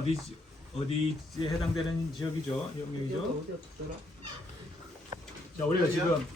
어디 어디에 해당되는 지역이죠? 영역이죠? 어디? 자 우리가 지금?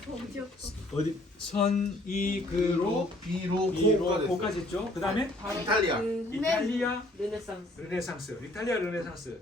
어디 선이 그로 비로 이로 고까지 고까지 있죠? 그 다음에 이탈리아. 그 이탈리아 르네상스. 르네상스. 이탈리아 르네상스.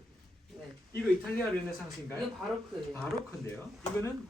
네. 이거 이탈리아 르네상스인가요? 이게 바로크예요. 바로크인데요. 이거는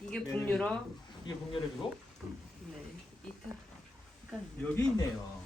이게 네. 북유럽. 이게 북유럽이고 네. 이탈. 여기 있네요.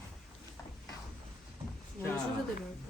뭐 자. 순서대로 할거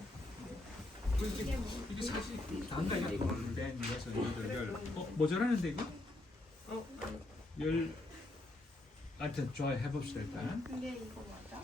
이게, 이게 사실 단가가 골덴 여섯 여덟 열. 어 모자라는데 이거? 어? 열. 하여튼 좋아요 해봅시다 일단. 이게 이거 맞아?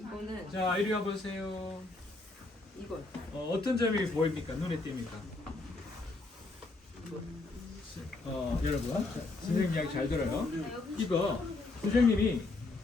이거는 자 이리 와 보세요. 이거. 어, 어떤 점이 보입니까? 눈에 띕니까? 어 여러분 자, 선생님 이야기 잘 들어요. 이거 선생님이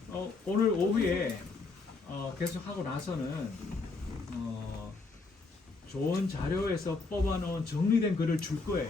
어, 오늘 오후에 어, 계속 하고 나서는 어, 좋은 자료에서 뽑아놓은 정리된 글을 줄 거예요.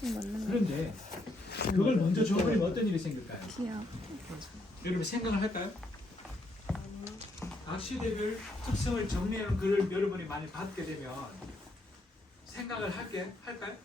그런데 그걸 먼저 줘버리면 어떤 일이 생길까요? 여러분 생각을 할까요? 각 시대별 특성을 정리하는 글을 여러분이 많이 받게 되면 생각을 할게 할까요?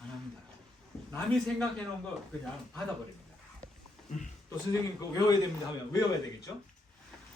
안 합니다. 남이 생각해 놓은 거 그냥 받아버립니다. 또 선생님 그거 외워야 됩니다 하면 외워야 되겠죠?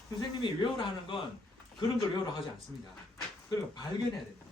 선생님이 외우라 하는 건 그런 걸 외우라 하지 않습니다. 그러니까 발견해야 됩니다.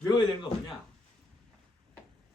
외워야 되는 거 뭐냐?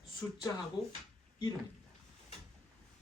숫자하고 이름입니다.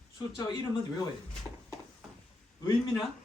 숫자와 이름은 외워야 됩니다. 의미나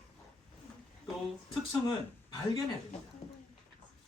또 특성은 발견해야 됩니다.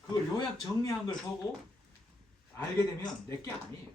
그걸 요약 정리한 걸 보고 알게 되면 내게 아니에요.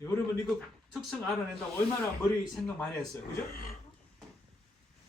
여러분 이거 특성 알아낸다고 얼마나 머리 생각 많이 했어요. 그죠?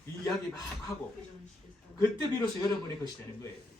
이 이야기 막 하고 그때 비로소 여러분이 것이 되는 거예요.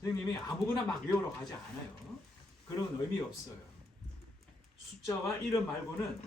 선생님이 아무거나 막 외우러 가지 않아요. 그런 의미 없어요. 숫자와 이름 말고는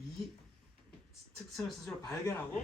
이 특성을 스스로 발견하고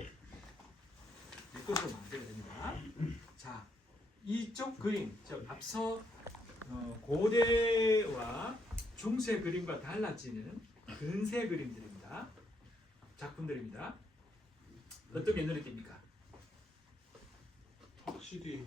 내 것으로 만들어야 됩니다. 자, 이쪽 그림, 즉 앞서 어, 고대와 중세 그림과 달라지는 근세 그림들입니다. 작품들입니다. 어떤 게 눈에 띕니까? 확실히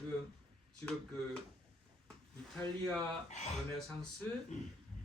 지금 지금 그 이탈리아 르네상스,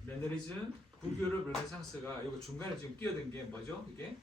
매너리즘, 북유럽 르네상스가 여기 중간에 지금 끼어든 게 뭐죠? 이게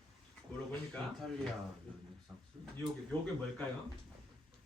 뭐로 보니까 이탈리아 르네상스? 요게 요게 뭘까요?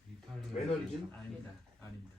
이탈리아 매너리즘? 르네상스? 아닙니다. 아닙니다.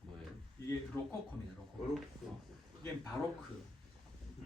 뭐예요? 이게 로코코입니다. 로코코. 바로 이게 바로크.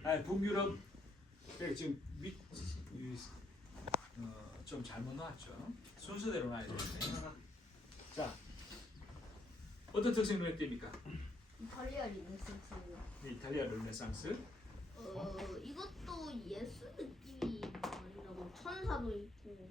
아, 북유럽 예, 지금 밑, 이, 어, 좀 잘못 나왔죠. 순서대로 놔야 되는데. 자, 어떤 특징 눈에 띕니까? 이탈리아 리네상스예요. 이탈리아 르네상스. 어 이것도 예수 느낌이 많이 나고 천사도 있고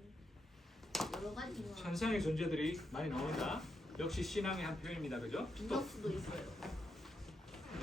여러 가지가 천상의 존재들이 많이 나온다. 역시 신앙의 한 표현입니다. 그죠? 또 비너스도 있어요.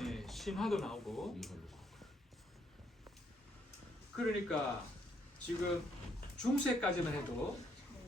네, 신화도 나오고. 그러니까 지금 중세까지만 해도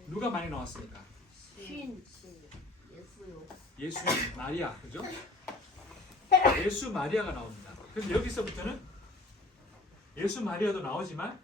누가 많이 나왔습니까? 신, 신, 예수 마리아 그죠? 예수 마리아가 나옵니다. 근데 여기서부터는 예수 마리아도 나오지만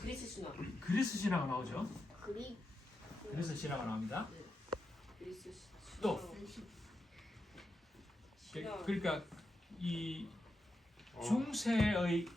그리스 신화. 그리스 신화가 나오죠. 그리 그리스 신화가 나옵니다. 그리스 시- 또. 신화. 그- 신화. 그러니까 이 중세의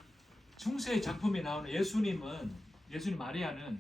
중세의 작품이 나오는 예수님은 예수님 마리아는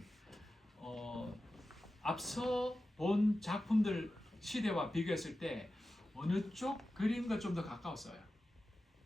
어, 앞서 본 작품들 시대와 비교했을 때 어느 쪽 그림과 좀 더 가까웠어요.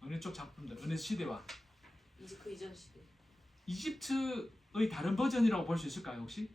어느 쪽 작품들 어느 시대와 그 이전 시대. 이집트의 다른 버전이라고 볼 수 있을까요 혹시?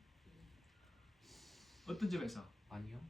어떤 점에서? 아니요?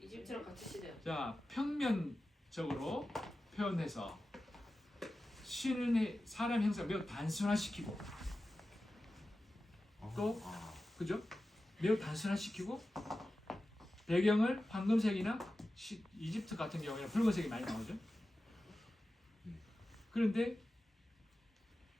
이집트랑 같은 시대야. 자 평면적으로 표현해서 신의 사람 형상 매우 단순화시키고 어? 또? 아, 그죠? 매우 단순화시키고 배경을 황금색이나 시- 이집트 같은 경우에는 붉은색이 많이 나오죠. 그런데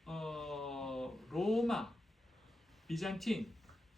어, 로마, 비잔틴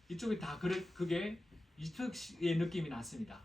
이쪽이 다 그래, 그게 이집트의 느낌이 났습니다.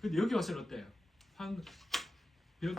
근데 여기 와서는 어때요? 황 벽,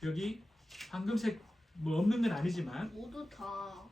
벽이 황금색 뭐 없는 건 아니지만 모두 다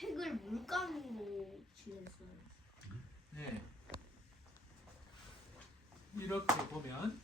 색을 물감으로 칠했어요. 네. 이렇게 보면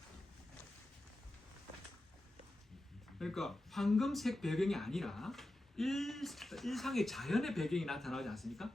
그러니까 황금색 배경이 아니라 일, 일상의 자연의 배경이 나타나지 않습니까?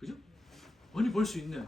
그죠? 흔히 볼 수 있는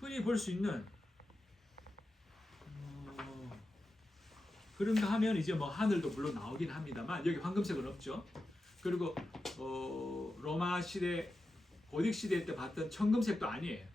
흔히 볼 수 있는 어, 그런가 하면 이제 뭐 하늘도 물론 나오긴 합니다만 여기 황금색은 없죠. 그리고 어, 로마 시대 고딕 시대 때 봤던 청금색도 아니에요.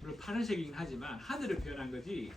물론 파란색이긴 하지만 하늘을 표현한 거지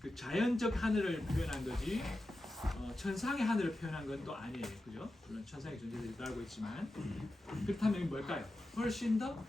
그 자연적 하늘을 표현한 거지 어, 천상의 하늘을 표현한 건 또 아니에요. 그죠? 물론 천상의 존재들도 알고 있지만 그렇다면 뭘까요? 훨씬 더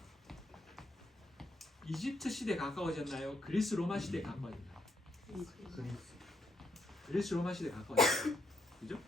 이집트 시대에 가까워졌나요? 그리스 로마 시대에 가까워졌나요? 그리스 로마 시대에 가까워졌어요. 그죠?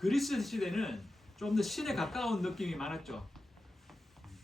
그리스 시대는 좀 더 신에 가까운 느낌이 많았죠.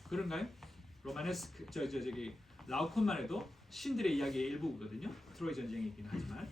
그런가요? 로마네스크 저 저 저기 라오콘만 해도 신들의 이야기의 일부거든요. 트로이 전쟁이긴 하지만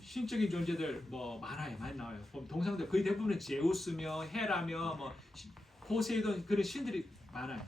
신적인 존재들 뭐 많아요, 많이 나와요. 보면 동상들 거의 대부분은 제우스며 헤라며 뭐 시- 포세이돈 그런 신들이 많아요.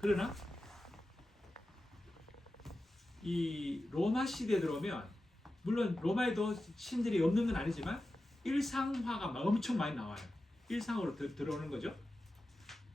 그러나 이 로마 시대에 들어오면 물론 로마에도 신들이 없는 건 아니지만 일상화가 막 엄청 많이 나와요. 일상으로 들- 들어오는 거죠.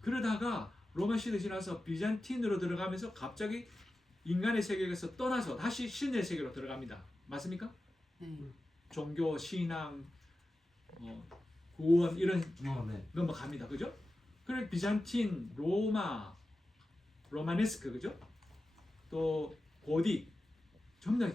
그러다가 로마 시대 지나서 비잔틴으로 들어가면서 갑자기 인간의 세계에서 떠나서 다시 신의 세계로 들어갑니다. 맞습니까? 네. 종교, 신앙, 어, 구원 이런 어, 네. 넘어갑니다. 그죠? 그리고 비잔틴, 로마, 로마네스크 그죠? 또 고딕 전부 다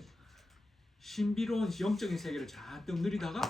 신비로운 영적인 세계를 잔뜩 누리다가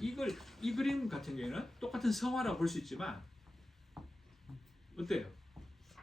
이걸 이 그림 같은 경우에는 똑같은 성화라고 볼 수 있지만 어때요?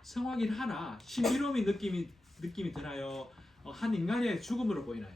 성화긴 하나 신비로움이 느낌이 느낌이 드나요? 어, 한 인간의 죽음으로 보이나요?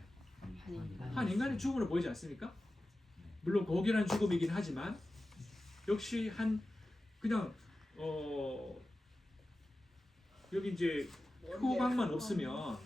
한 인간의 죽음으로 보이지 않습니까? 물론 고결한 죽음이긴 하지만 역시 한 그냥 어 여기 이제 후광만 없으면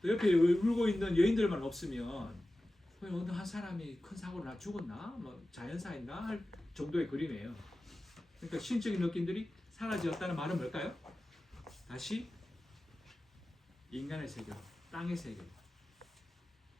또 옆에 울고 있는 여인들만 없으면 어느 한 사람이 큰 사고로 나 죽었나 뭐 자연사했나 할 정도의 그림이에요. 그러니까 신적인 느낌들이 사라졌다는 말은 뭘까요? 다시 인간의 세계, 땅의 세계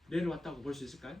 내려왔다고 볼 수 있을까요?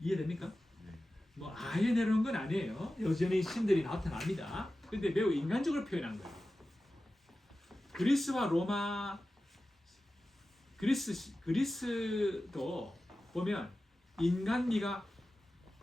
이해됩니까? 네. 뭐 아예 내려온 건 아니에요. 여전히 신들이 나타납니다. 근데 매우 인간적으로 표현한 거예요. 그리스와 로마 그리스 그리스도 보면 인간미가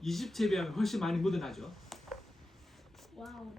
이집트에 비하면 훨씬 많이 묻어나죠. 와우,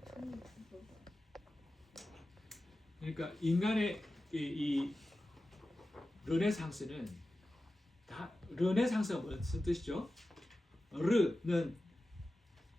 그러니까 인간의 이, 이 르네상스는 다 르네상스가 무슨 뜻이죠? 르는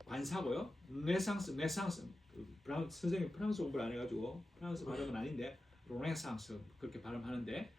관사고요. 르네상스, 네상스. 그 프랑 선생님 프랑스 공부를 안 해가지고 프랑스 발음은 아닌데 르네상스 그렇게 발음하는데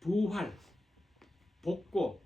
부활, 복고,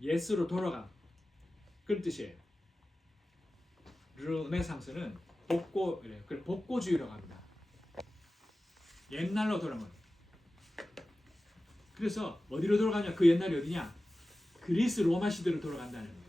예수로 돌아가 그런 뜻이에요. 르네상스는 복고 그래요. 그래 복고주의라고 합니다. 옛날로 돌아간 거예요. 그래서 어디로 돌아가냐? 그 옛날이 어디냐? 그리스 로마 시대로 돌아간다는 거예요.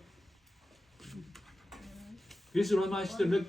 그리스 로마 시대는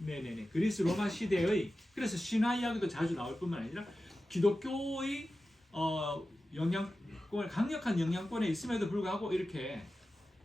네네네 그리스 로마 시대의 그래서 신화 이야기도 자주 나올 뿐만 아니라 기독교의 어, 영향 권을 강력한 영향권에 있음에도 불구하고 이렇게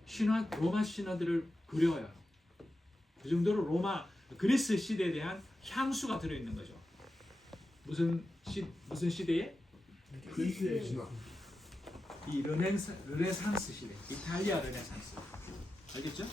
신화 로마 신화들을 그려요. 그 정도로 로마 그리스 시대에 대한 향수가 들어 있는 거죠. 무슨 시 무슨 시대에 그리스의 신화. 이 르네사, 르네상스 시대, 이탈리아 르네상스. 알겠죠?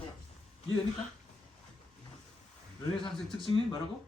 네. 이해됩니까? 르네상스의 특징이 뭐라고?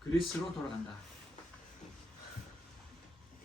그리스로 돌아간다.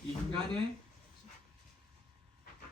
인간의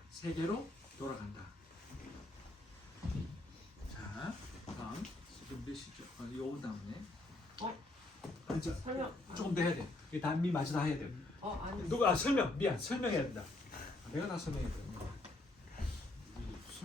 세계로 돌아간다. 자, 다음 지금 몇 시죠? 아, 5분 남았네. 어? 아니, 저, 설명. 조금 더 해야 돼. 이 단미 마저 다 해야 돼. 어 아니. 누가 아, 설명 미안 설명해야 된다. 아, 내가 다 설명해야 돼.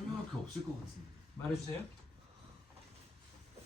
이거밖에 없을 것 같은데. 말해주세요.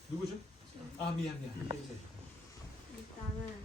누구죠? 아 미안 미안. 해주세요. 일단은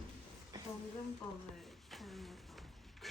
원근법을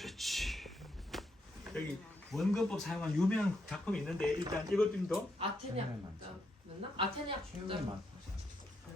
그렇지. 여기 원근법 사용한 유명한 작품이 있는데 일단 이것도 아테네 최근에 많죠. 학 맞나? 아테네 학 최근에 많.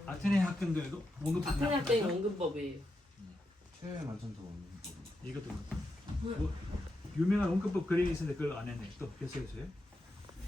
아테네 학생들도 원근법 아테네? 학생이 원근법이에요. 만천도 없는 거. 이것도 뭐, 유명한 원근법 그림이 있는데 그걸 안 했네. 또 계속해서요.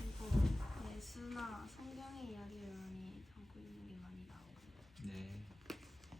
그리고 예수나 성경의 이야기를 많이 담고 있는 게 많이 나오고 네.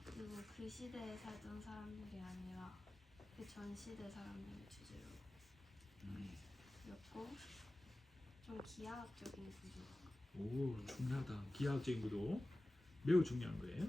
그리고 그 시대에 살던 사람들이 아니라 그 전 시대 사람들을 주제로 그렸고 좀 기하학적인 구조 오 중요하다. 기하학적인 구도 매우 중요한 거예요.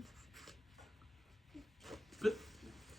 끝.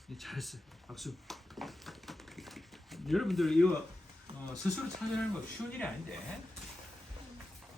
네, 잘했어. 박수. 여러분들 이거 어, 스스로 찾아내는 거 쉬운 일이 아닌데.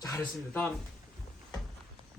잘했습니다. 다음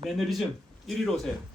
매너리즘 1위로 오세요.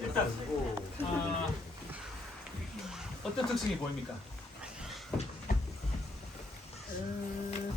일단 아, 어떤 특징이 보입니까? 음,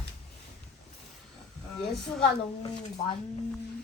예수가 너무 많.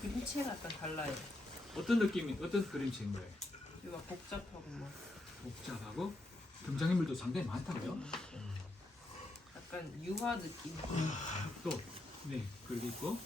그림체가 약간 달라요. 어떤 느낌이 어떤 그림체인 거예요? 여기가 복잡하고 뭐 복잡하고 등장인물도 상당히 많다고요. 약간 유화 느낌. 또 네, 그리고 있고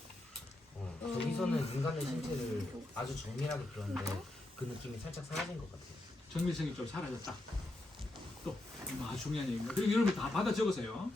어, 저기서는 인간의 신체를 아주 정밀하게 그렸는데 그 느낌이 살짝 사라진 것 같아요. 정밀성이 좀 사라졌다. 또 아주 중요한 얘기입니다. 그리고 여러분 다 받아 적으세요.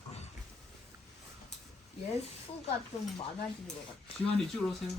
예수가 좀 많아진 것 같아. 시간이 이쪽으로 오세요.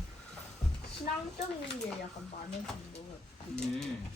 신앙적인 게 약간 많아진 것 같아. 네.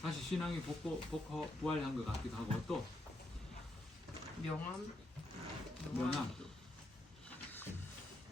다시 신앙이 복고 복호 부활한 것 같기도 하고 또 명함. 명함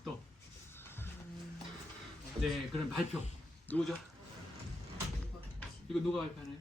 또 네, 그런 발표 누구죠? 이거 누가 발표하나요?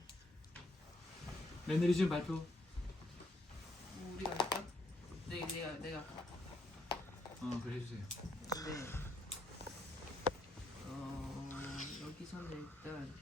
매너리즘 발표 뭐 우리가 할까? 네, 내가 내가 어 그래 해주세요. 네. 어 여기서는 일단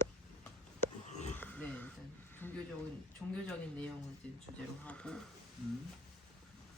네 일단 종교적인 종교적인 내용을 이제 주제로 하고 음,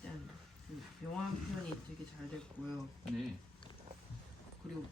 일단 그 명확 표현이 되게 잘 됐고요. 네, 그리고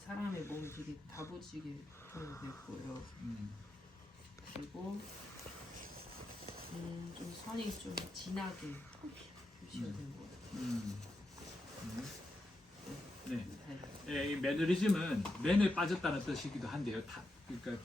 사람의 몸이 되게 다부지게 표현됐고요. 음, 그리고 음, 좀 선이 좀 진하게 표시가 된것 같아요. 음, 음. 네. 네. 예, 이 매너리즘은 맨에 빠졌다는 뜻이기도 한데요. 다, 그러니까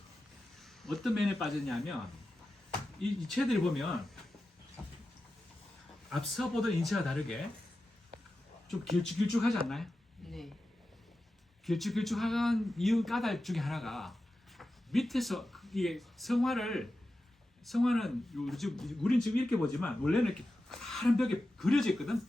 어떤 맨에 빠졌냐면 이, 이 채들이 보면 앞서 보던 인체와 다르게 좀 길쭉길쭉하지 않나요? 네. 길쭉길쭉한 이유 까닭 중에 하나가 밑에서 이게 성화를 성화는 우리 지금 우리는 지금 이렇게 보지만 원래는 이렇게 파란 벽에 그려져 있거든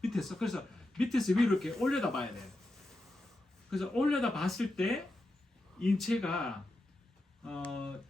밑에서 그래서 밑에서 위로 이렇게 올려다 봐야 돼. 그래서 올려다 봤을 때 인체가 어,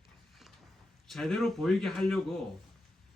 제대로 보이게 하려고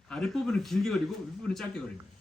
아랫부분은 길게 그리고 윗부분은 짧게 그린 거예요.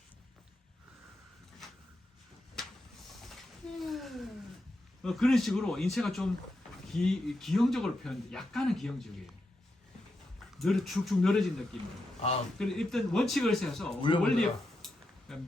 음, 어, 그런 식으로 인체가 좀 기, 기형적으로 표현돼. 약간은 기형적이에요. 늘어 축축 늘어진 느낌으로. 아, 그래 일단 원칙을 세워서 원리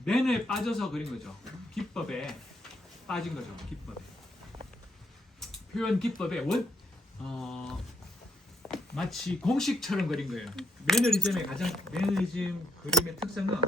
맨에 빠져서 그린 거죠. 기법에 빠진 거죠. 기법에 표현 기법에 원 어, 마치 공식처럼 그린 거예요. 매너리즘의 가장 매너리즘 그림의 특성은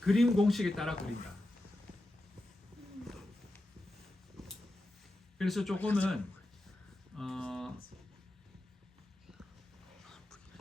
그림 공식에 따라 그린다. 그래서 조금은 어,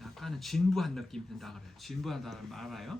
약간은 진부한 느낌이 든다 그래요. 진부하다는 말 알아요?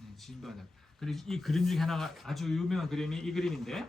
네, 진부하다. 그리고 이 그림 중에 하나가 아주 유명한 그림이 이 그림인데,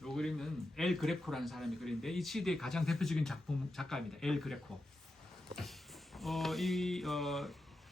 이 그림은 엘 그레코라는 사람이 그린데 이 시대의 가장 대표적인 작품 작가입니다. 엘 그레코. 어, 이, 어,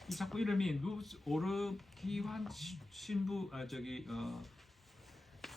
이 작품 이름이 누스 오르기환 시- 신부 아 저기 어,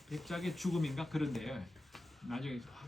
백작의 죽음인가 그런데요. 나중에 화-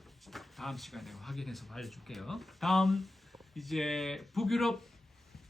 다음 시간에 확인해서 알려줄게요. 다음 이제 북유럽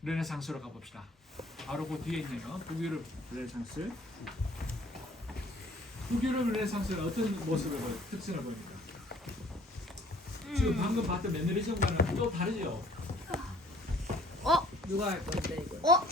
르네상스로 가봅시다. 바로 그 뒤에 있네요. 북유럽 르네상스. 북유럽 르네상스는 어떤 모습을 보여, 특징을 보입니까? 지금 방금 봤던 매너리즘과는 또 다르죠. 누가 할 건데 이거?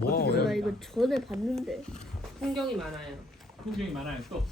어, 나 이거 전에 봤는데. 풍경이 많아요. 풍경이 많아요. 또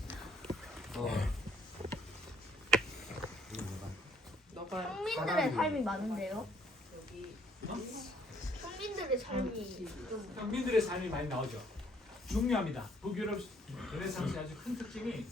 어. 너가 평민들의 삶이 많은데요. 여기 평민들의 삶이 좀 평민들의 삶이 많이 나오죠. 중요합니다. 북유럽 르네상스의 아주 큰 특징이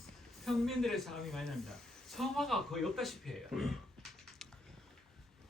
평민들의 삶이 많이 납니다. 성화가 거의 없다시피 해요.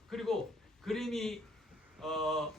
그리고 그림이 어,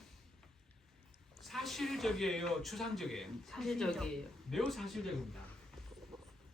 사실적이에요, 추상적이에요. 사실적이에요. 매우 사실적입니다.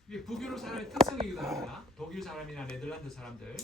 이게 북유럽 사람의 특성이기도 합니다. 독일 사람이나 네덜란드 사람들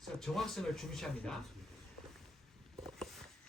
그래서 정확성을 중시합니다.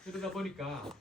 그러다 보니까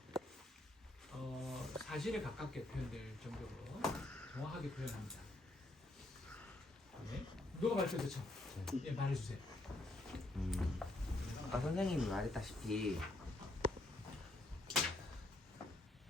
어, 사실에 가깝게 표현될 정도로 정확하게 표현합니다. 네. 누가 발표됐죠? 예, 말해주세요. 음, 아까 선생님이 말했다시피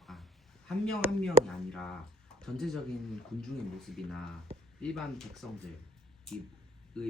아, 한명 한 명이 아니라 전체적인 군중의 모습이나 일반 백성들의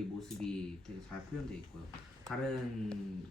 모습이 되게 잘 표현되어 있고요. 다른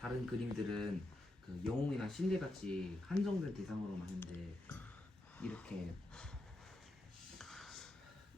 다른 그림들은 그 영웅이나 신들같이 한정된 대상으로만 하는데 이렇게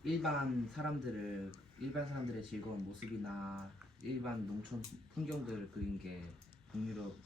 일반 사람들을 일반 사람들의 즐거운 모습이나 일반 농촌 풍경들을 그린 게 북유럽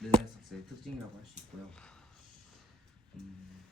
르네상스의 특징이라고 할 수 있고요. 음,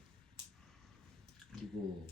그리고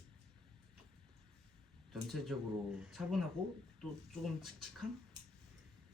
전체적으로 차분하고 또 조금 칙칙한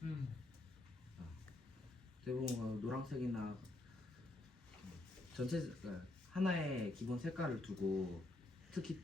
음, 대부분 어, 노란색이나 전체 어, 하나의 기본 색깔을 두고 특히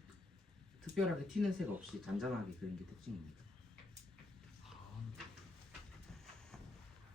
특별하게 튀는 색 없이 잔잔하게 그린 게 특징입니다.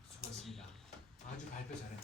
수고하셨습니다. 아주 발표 잘했네.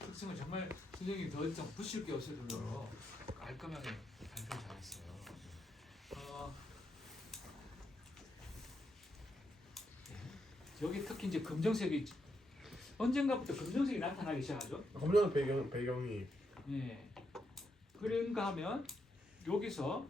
특성을 정말 선생님이 더 이상 붙일 게 없을 정도로 깔끔하게 발표 잘했어요. 어, 네. 여기 특히 이제 금정색이 언젠가부터 금정색이 나타나기 시작하죠. 검정 배경 배경이 예. 그런가 하면 여기서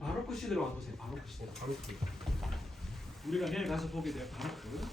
바로크 시대로 와보세요. 바로크 시대로. 바로 그 우리가 내일 가서 보게 돼요. 바로크.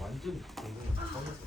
완전 배경이 검은색.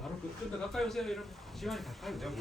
바로크. 좀더 가까이 오세요, 여러분. 시간이 가까이 오세요.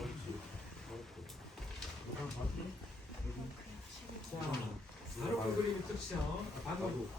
자, 바로크 그림의 특성. 아, 방금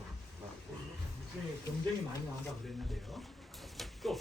선생님이 경쟁이 많이 나온다고 그랬는데요. 또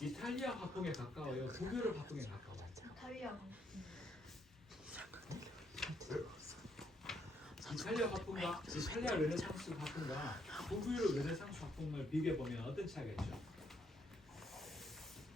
이탈리아 화풍에 가까워요. 북유럽 화풍에 가까워요. 이탈리아. 이탈리아 화풍과 이탈리아 르네상스 화풍과 북유럽 르네상스 화풍을 비교해 보면 어떤 차이가 있죠?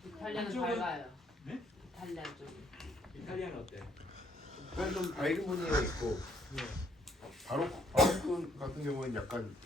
이탈리아는 한쪽은- 밝아요. 네? 이탈리아 쪽이. 이탈리아는 어때? 약간 좀 밝은 분위기가 있고 네. 바로 바로 같은 경우에는 약간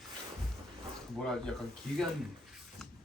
뭐라 하지 약간 기괴한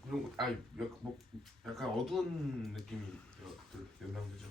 그런 거 아니 약간 뭐 약간 어두운 느낌이 연상되죠.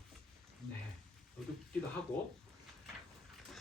네. 어둡기도 하고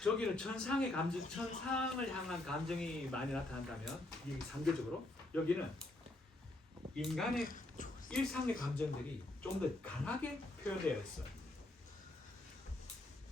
저기는 천상의 감정, 천상을 향한 감정이 많이 나타난다면 이 상대적으로 여기는 인간의 일상의 감정들이 좀 더 강하게 표현되어 있어요.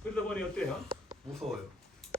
그러다 보니 어때요? 무서워요.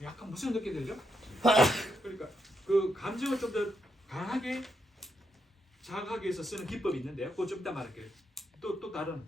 약간 무슨 느낌이 들죠? 그러니까 그 감정을 좀 더 강하게 자극하기 위해서 쓰는 기법이 있는데요. 그거 좀 이따 말할게요. 또 또 다른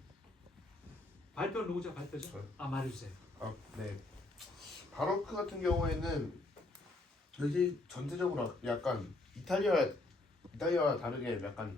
발표 누구죠? 발표죠? 저요. 아 말해주세요. 아 네. 바로크 같은 경우에는 여기 전체적으로 약간 이탈리아 이탈리아와 다르게 약간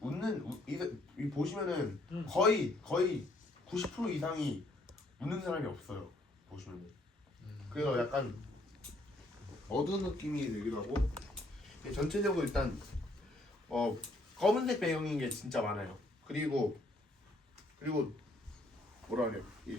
웃는 우- 이, 이 보시면은 음. 거의 거의 90% 이상이 웃는 사람이 없어요 보시면은 그래서 약간 어두운 느낌이 들기도 하고. 예, 전체적으로 일단 어 검은색 배경인 게 진짜 많아요. 그리고 그리고 뭐라 하냐 이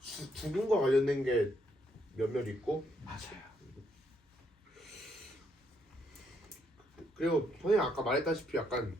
주- 죽음과 관련된 게 몇몇 있고. 맞아요. 그리고 선생님 아까 말했다시피 약간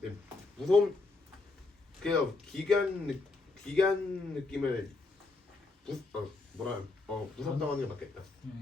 네, 무서운 그냥 기괴한 느- 기괴한 느낌을 무, 어, 뭐라 어 무섭다고 하는 게 맞겠다 네.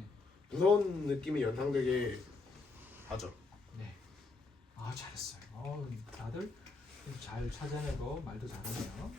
무서운 느낌이 연상되게 하죠 아 잘했어요. 어, 다들 잘 찾아내고 말도 잘하네요.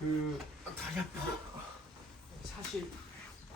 그 다리 아파. 사실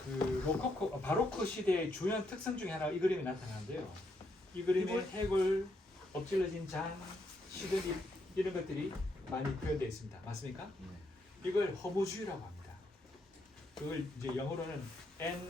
그 로코코 어, 바로크 시대의 주요한 특성 중에 하나가 이 그림이 나타나는데요. 이 그림에 해골, 엎질러진 장, 시드니 이런 것들이 많이 표현되어 있습니다. 맞습니까? 이걸 허무주의라고 합니다. 그걸 이제 영어로는 N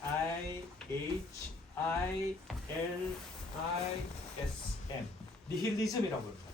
I H I L I S M 니힐리즘이라고 합니다.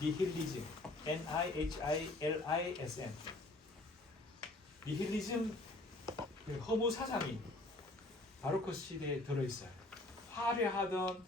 니힐리즘 N I H I L I S M 니힐리즘 그 허무 사상이 바로크 시대에 들어 있어요. 화려하던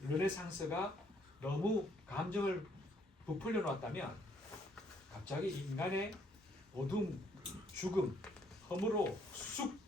르네상스가 너무 감정을 부풀려 놓았다면 갑자기 인간의 어둠, 죽음, 허무로 쑥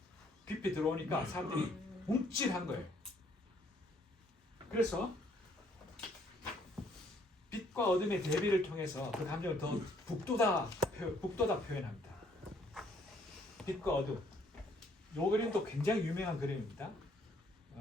깊이 들어오니까 사람들이 움찔한 거예요. 그래서 빛과 어둠의 대비를 통해서 그 감정을 더 북돋아 표, 북돋아 표현합니다. 빛과 어둠. 요 그림도 굉장히 유명한 그림입니다.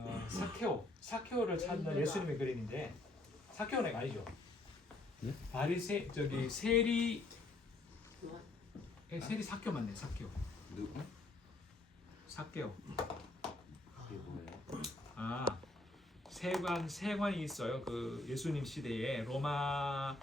어, 사케오, 사케오를 찾는 예수님의 그림인데 사케오는 아니죠. 바리세 저기 세리 예, 세리 사케오 맞네 사케오. 누구? 사케오. 뭐예요? 아 세관 세관이 있어요. 그 예수님 시대에 로마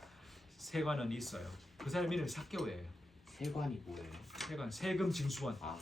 세관은 있어요. 그 사람 이름이 사케오예요. 세관이 뭐예요? 세관 세금 징수원. 아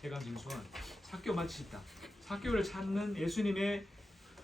세금 징수원. 사케오 맞으시다. 사케오를 찾는 예수님의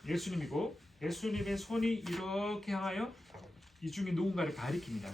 예수님이고 예수님의 손이 이렇게 향하여 이 중에 누군가를 가리킵니다.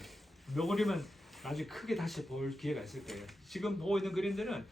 요 그림은 나중에 크게 다시 볼 기회가 있을 거예요. 지금 보고 있는 그림들은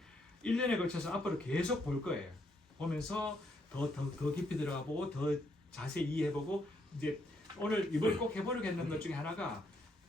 1년에 걸쳐서 앞으로 계속 볼 거예요. 보면서 더, 더, 더 깊이 들어가 보고 더 자세히 이해해보고 이제 오늘 이번 꼭 해보려고 했는 것 중에 하나가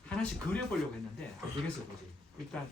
하나씩 그려보려고 했는데 안 되겠어 보지. 일단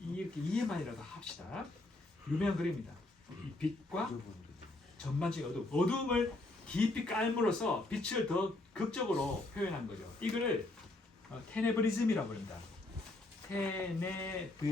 이렇게 이해만이라도 합시다. 유명한 그림입니다. 이 빛과 전반적인 어둠, 어둠을 깊이 깔므로써 빛을 더 극적으로 표현한 거죠. 이거를 어, 테네브리즘이라고 합니다. 테네브리즘.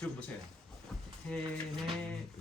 좀 보세요. 테네브리즘.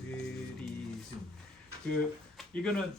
그 이거는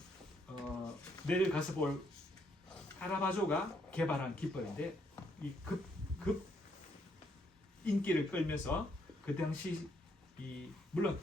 어, 내일 가서 볼 카라바조가 개발한 기법인데 이급 급 인기를 끌면서 그 당시 이 물론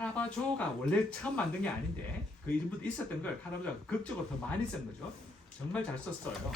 카라바조가 원래 처음 만든 게 아닌데 그 이름부터 있었던 걸 카라바조가 극적으로 더 많이 쓴 거죠. 정말 잘 썼어요.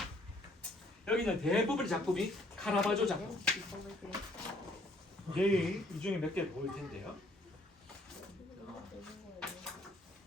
여기는 대부분의 작품이 카라바조 작품. 내일 이 중에 몇 개 보일 텐데요.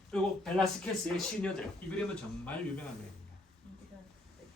그리고 벨라스케스의 시녀들 이 그림은 정말 유명한 그림입니다.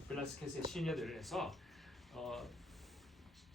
벨라스케스의 시녀들을 해서 어,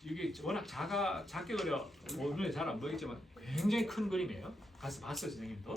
이게 워낙 작아 작게 그려 뭐 눈에 잘 안 보이지만 굉장히 큰 그림이에요. 가서 봤어요 선생님도.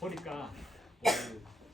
보니까 오,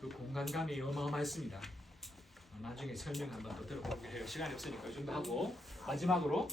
그 공간감이 어마어마했습니다. 어, 나중에 설명 한번 더 들어보기로 해요. 시간이 없으니까 이 정도 하고. 마지막으로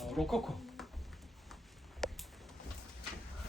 어, 로코코.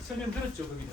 설명 들었죠 거기는?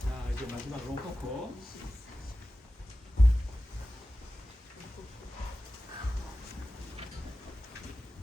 자 이제 마지막 로코코.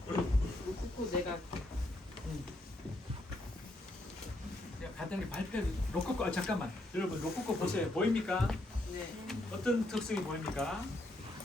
로코코 내가 제가 간단히 발표 로코코 아, 잠깐만 여러분 로코코 보세요 보입니까? 네 어떤 특성이 보입니까?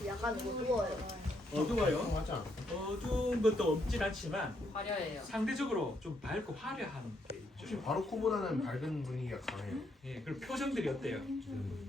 약간 어두워요. 어두워요. 않아? 어두운 것도 없진 않지만 화려해요. 상대적으로 좀 밝고 화려한 게 있죠. 혹시 바로 코보다는 밝은 분위기가 강해요. 예, 그리고 표정들이 어때요?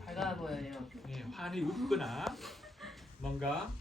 밝아 보여요. 예, 환히 웃거나 뭔가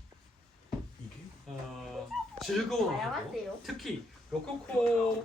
이게? 어, 즐거워하고 다양한데요? 특히 로코코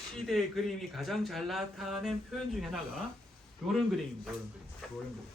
시대의 그림이 가장 잘 나타낸 표현 중에 하나가 이런 그림입니다. 이런 그림. 이런 그림.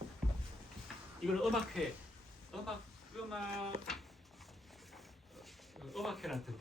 이거는 음악회, 음악, 음악, 어, 음악회란 뜻.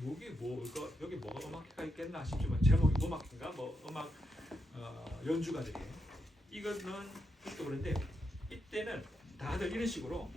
뭐기 뭐 이거 여기 뭐가 음악회가 있겠나 싶지만 제목이 음악인가 뭐 음악 어, 연주가들이 이거는 또 그런데 이때는 다들 이런 식으로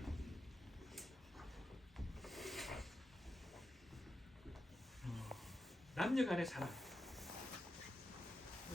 남녀간의 사랑.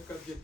그러니까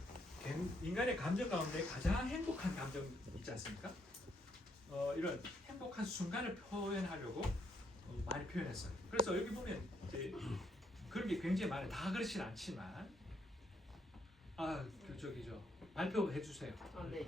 갱- 인간의 감정 가운데 가장 행복한 감정 있지 않습니까? 어, 이런 행복한 순간을 표현하려고 어, 많이 표현했어요. 그래서 여기 보면 이제 그런 게 굉장히 많아요. 다 그렇진 않지만 아, 그저 발표해 주세요. 아 네.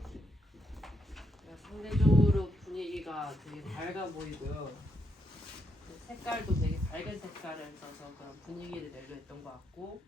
제가 상대적으로 분위기가 되게 밝아 보이고요. 색깔도 되게 밝은 색깔을 써서 그런 분위기를 내려 했던 것 같고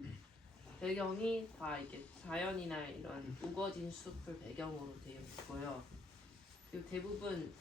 배경이 다 이렇게 자연이나 이런 우거진 숲을 배경으로 되어 있고요. 그리고 대부분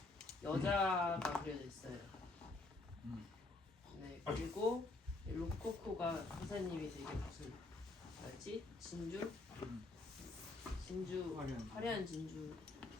여자가 그려져 있어요. 음. 네 그리고 로코코가 선생님이 되게 무슨 뭐였지 진주 음. 진주 화려한. 화려한 진주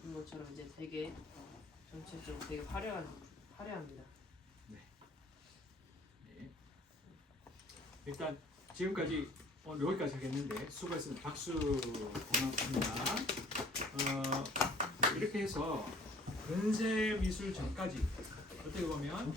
인 것처럼 이제 되게 전체적으로 되게 화려한 화려합니다. 네. 일단 지금까지 오늘 여기까지 하겠는데 수고했습니다. 박수 고맙습니다. 어, 이렇게 해서 근세 미술 전까지 어떻게 보면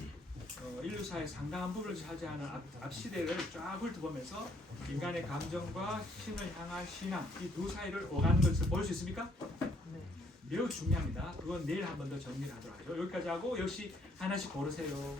어, 인류사의 상당한 부분을 차지하는 앞, 앞 시대를 쫙 훑어보면서 인간의 감정과 신을 향한 신앙 이 두 사이를 오가는 것을 볼 수 있습니까? 네. 매우 중요합니다. 그건 내일 한 번 더 정리를 하도록 하죠. 여기까지 하고 역시 하나씩 고르세요.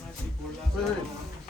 하나씩 골라서